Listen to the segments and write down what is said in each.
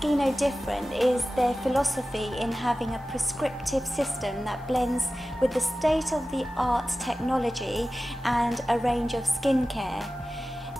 Guinot different is their philosophy in having a prescriptive system that blends with the state-of-the-art technology and a range of skincare.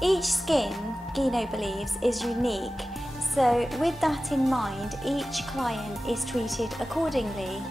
Each skin, Guinot believes, is unique, so with that in mind, each client is treated accordingly.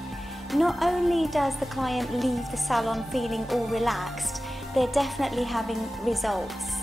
Not only does the client leave the salon feeling all relaxed, they're definitely having results.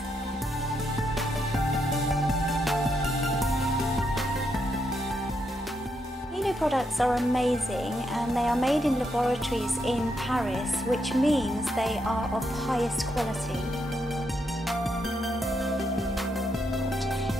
Guinot products are amazing and they are made in laboratories in Paris, which means they are of highest quality.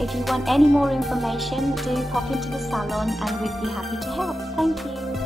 If you want any more information, do pop into the salon and we'd be happy to help. Thank you.